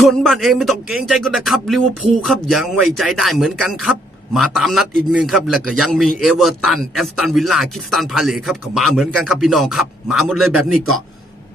คนบ้านเองไม่ต้องเกรงใจก็นะครับลิเวอร์พูลครับยังไว้ใจได้เหมือนกันครับมาตามนัดอีกหนึ่งครับ แล้วก็ยังมีเอเวอร์ตันแอสตันวิลล่าคิสตันพาเลครับก็มาเหมือนกันครับพี่น้องครับ มาหมดเลยแบบนี้ก็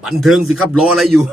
บันเทิงสิครับรออะไรอยู่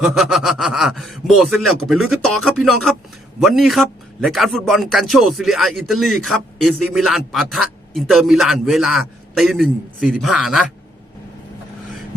โมเสร็จแล้วก็ไปลุยกันต่อครับพี่น้องครับ วันนี้ครับรายการฟุตบอลการโชว์ซีเรียอิตาลีครับเอซีมิลานปะทะอินเตอร์มิลานเวลาตีหนึ่งสี่สิบห้านะ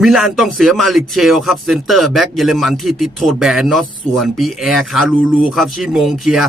มิลานต้องเสียมาลิกเชลครับเซนเตอร์แบ็กเยอรมันที่ติดโทษแบนเนาะส่วนปีแอร์คาลูลูครับชิโมงเคีย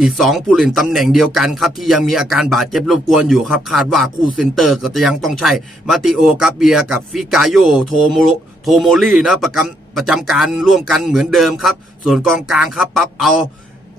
อีก 2 ผู้เล่นตำแหน่งเดียวกันครับที่ยังมีอาการบาดเจ็บรบกวนอยู่ครับคาดว่าคู่เซนเตอร์ก็จะยังต้องใช้มาติโอกาเบียกับฟิกาโยโทโมโทโมลี่นะประจำประจำการร่วมกันเหมือนเดิมครับ ส่วนกองกลางครับปั๊บเอา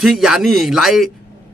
ทิยานี่ไล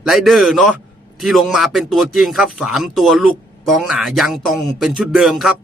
ไลเดอร์เนาะที่ลงมาเป็นตัวจริงครับสามตัวลูกกองหนายังต้องเป็นชุดเดิมครับ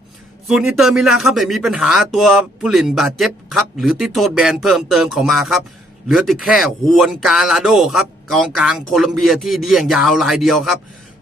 ส่วนอินเตอร์มิลานครับไม่มีปัญหาตัวผู้เล่นบาดเจ็บครับ หรือติดโทษแบนเพิ่มเติมเข้ามาครับ เหลือติดแค่ฮวนกาลาโดครับกองกลางโคลัมเบียที่เดี่ยงยาวลายเดียวครับ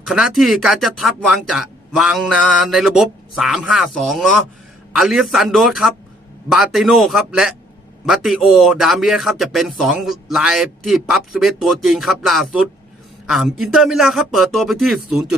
ขณะที่การจะทับวางจะวางนาในระบบ 3-5-2 เนาะอาริสันโดสครับ บาติโนครับ และบาติโอ ดาเมียครับ จะเป็น 2 ลายที่ปั๊บสเปตัวจริงครับล่าสุดอ่าอินเตอร์มิลานครับ เปิดตัวไปที่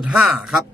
0.5 ครับ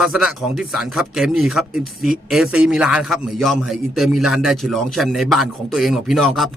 ทัศนะของทิสันครับเกมนี้ครับเอซีมิลานครับไม่ยอมให้อินเตอร์มิลานได้ฉลองแชมป์ในบ้านของตัวเองหรอกพี่น้องครับ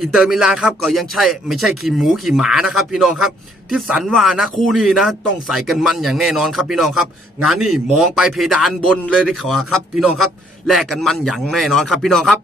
อินเตอร์มิลานครับก็ยังใช่ไม่ใช่ขี่หมูขี่หมานะครับ พี่น้องครับทิสันว่านะคู่นี้นะ ต้องใส่กันมันอย่างแน่นอนครับ พี่น้องครับ งานนี้มองไปเพดานบนเลยดีกว่าครับ พี่น้องครับแลกกันมันอย่างแน่นอนครับ พี่น้องครับ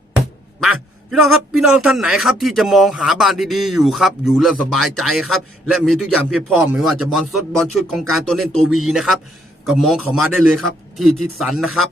มาพี่น้องครับพี่น้องท่านไหนครับที่จะมองหาบ้านดีๆอยู่ครับ อยู่แล้วสบายใจครับ และมีทุกอย่างเพียบพร้อมไม่ว่าจะบอลสดบอลชุดของการตัวเล่นตัววีนะครับ ก็มองเขามาได้เลยครับ ที่ทิศสันนะครับ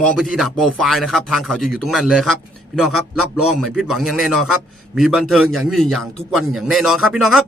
มองไปที่ดักโปรไฟล์นะครับ ทางเขาจะอยู่ตรงนั้นเลยครับ พี่น้องครับ รับรองไม่ผิดหวังอย่างแน่นอนครับ มีบันเทิงอย่างนี้อย่างทุกวันอย่างแน่นอนครับพี่น้องครับ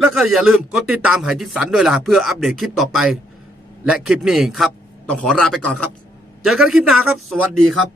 แล้วก็อย่าลืมกดติดตามหายทิศสันด้วยล่ะเพื่ออัปเดตคลิปต่อไป และคลิปนี้ครับ ต้องขอลาไปก่อนครับ เจอกันคลิปหน้าครับ สวัสดีครับ